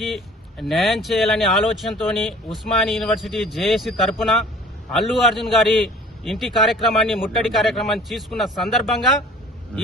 విద్యార్థులకి న్యాయం చేయాలనే ఆలోచనతోని ఉస్మాని యూనివర్సిటీ జేఏసీ తరపున అల్లు అర్జున్ గారి ఇంటి కార్యక్రమాన్ని ముట్టడి కార్యక్రమాన్ని తీసుకున్న సందర్భంగా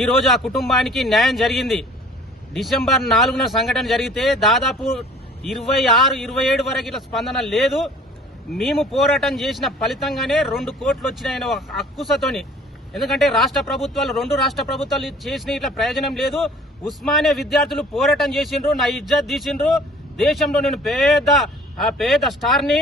ఈ రోజు ఆ కుటుంబానికి న్యాయం జరిగింది. డిసెంబర్ నాలుగున సంఘటన జరిగితే దాదాపు ఇరవై ఆరు ఇరవై ఏడు వరకు ఇట్లా స్పందన లేదు. మేము పోరాటం చేసిన ఫలితంగానే రెండు కోట్లు వచ్చినాయని ఒక అక్కుసతోని. ఎందుకంటే రాష్ట్ర ప్రభుత్వాలు రెండు రాష్ట్ర ప్రభుత్వాలు చేసిన ఇట్లా ప్రయోజనం లేదు. ఉస్మానియా విద్యార్థులు పోరాటం చేసిండ్రు నా ఇజ్జత్ తీసిండ్రు. దేశంలో నేను పేద పేద స్టార్ని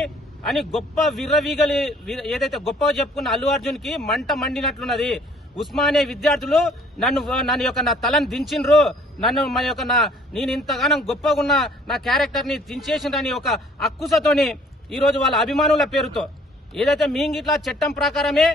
అని గొప్ప విర్రవీగలి ఏదైతే గొప్ప చెప్పుకున్న అల్లు అర్జున్కి మంట మండినట్లున్నది. ఉస్మానియా విద్యార్థులు నన్ను నన్ను యొక్క నా తలను దించిండ్రు. నన్ను మా యొక్క నా నేను ఇంతగానం గొప్పగా ఉన్న నా క్యారెక్టర్ని దించేసిండ్రని ఒక అక్కుసతోని ఈ రోజు వాళ్ళ అభిమానుల పేరుతో. ఏదైతే మీంగిట్లా చట్టం ప్రకారమే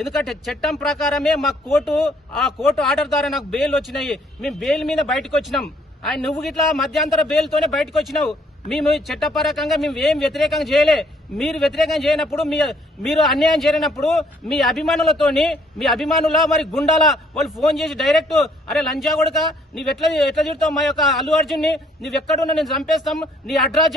ఎందుకంటే చట్టం ప్రకారమే మా కోర్టు ఆ కోర్టు ఆర్డర్ ద్వారా నాకు బెయిల్ వచ్చినాయి. మేము బెయిల్ మీద బయటకు వచ్చినాం. ఆయన నువ్వు గిట్లా మధ్యాంతర బెయిల్తోనే బయటకు వచ్చినావు. మేము చట్టపరకంగా మేము ఏం వ్యతిరేకంగా చేయలే. మీరు వ్యతిరేకం చేయనప్పుడు మీ మీరు అన్యాయం చేయనప్పుడు మీ అభిమానులతోని మీ అభిమానుల మరి గుండాల వాళ్ళు ఫోన్ చేసి డైరెక్ట్ అరే లంజా కొడుక నువ్వు ఎట్లా ఎట్లా చూడతావు మా యొక్క అల్లు అర్జున్ని నువ్వు ఎక్కడున్నా నేను చంపేస్తాం. నీ అడ్రస్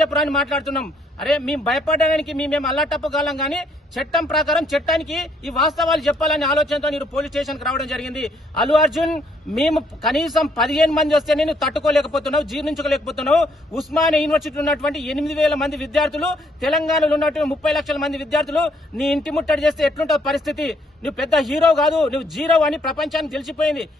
చెప్పరా అని మాట్లాడుతున్నాం. అరే మేము భయపడడానికి మేము అల్లాటప్పగలం కానీ చట్టం ప్రకారం చట్టానికి ఈ వాస్తవాలు చెప్పాలనే ఆలోచనతో మీరు పోలీస్ స్టేషన్కి రావడం జరిగింది. అల్లు అర్జున్ మేము కనీసం పదిహేను మంది వస్తే నేను తట్టుకోలేకపోతున్నావు జీర్ణించుకోలేకపోతున్నావు. ఉస్మానియా యూనివర్సిటీ ఉన్నటువంటి ఎనిమిది వేల మంది విద్యార్థులు తెలంగాణలో ఉన్నటువంటి ముప్పై లక్షల మంది విద్యార్థులు నీ ఇంటి ముట్టడి చేస్తే ఎట్లుంటుంది పరిస్థితి? నువ్వు పెద్ద హీరో కాదు నువ్వు జీరో అని ప్రపంచానికి తెలిసిపోయింది.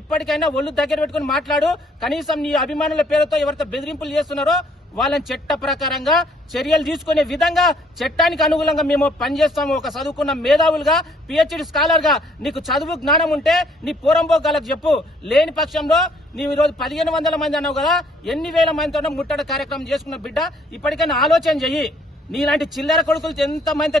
ఇప్పటికైనా ఒళ్ళు దగ్గర పెట్టుకుని మాట్లాడు. కనీసం నీ అభిమానుల పేరుతో ఎవరితో బెదిరింపులు చేస్తున్నారో వాళ్ళని చట్ట ప్రకారంగా చర్యలు తీసుకునే విధంగా చట్టానికి అనుగుణంగా మేము పనిచేస్తాము. ఒక చదువుకున్న మేధావులుగా పిహెచ్డి స్కాలర్గా నీకు చదువు జ్ఞానం ఉంటే నీ పూరంబోగాలకు చెప్పు. లేని పక్షంలో నీవు ఈరోజు పదిహేను వందల మంది అన్నావు కదా ఎన్ని వేల మందితో ముట్టడి కార్యక్రమం చేసుకున్న బిడ్డ ఇప్పటికైనా ఆలోచన చెయ్యి. నీలాంటి చిల్లర కొడుకులు ఎంత మంది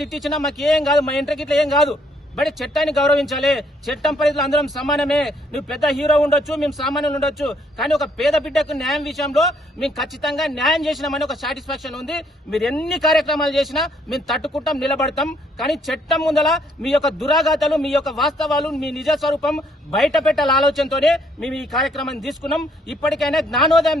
తిట్టించినా మాకు ఏం కాదు మా ఇంటర్కి ఇట్లా ఏం కాదు. బట్ చట్టాన్ని గౌరవించాలి. చట్టం పరిధిలో అందరం సమానమే. నువ్వు పెద్ద హీరో ఉండొచ్చు మేము సామాన్యులు ఉండొచ్చు. కానీ ఒక పేద బిడ్డకు న్యాయం విషయంలో మేము ఖచ్చితంగా న్యాయం చేసినామని ఒక సాటిస్ఫాక్షన్ ఉంది. మీరు ఎన్ని కార్యక్రమాలు చేసినా మేము తట్టుకుంటాం నిలబడతాం. కానీ చట్టం ముందల మీ యొక్క దురాఘాతాలు మీ యొక్క వాస్తవాలు మీ నిజ స్వరూపం బయట పెట్టాల ఆలోచనతోనే మేము ఈ కార్యక్రమాన్ని తీసుకున్నాం. ఇప్పటికైనా జ్ఞానోదయం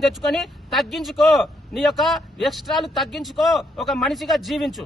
తెచ్చుకొని తగ్గించుకో. నీ యొక్క ఎక్స్ట్రాలు తగ్గించుకో. ఒక మనిషిగా జీవించు.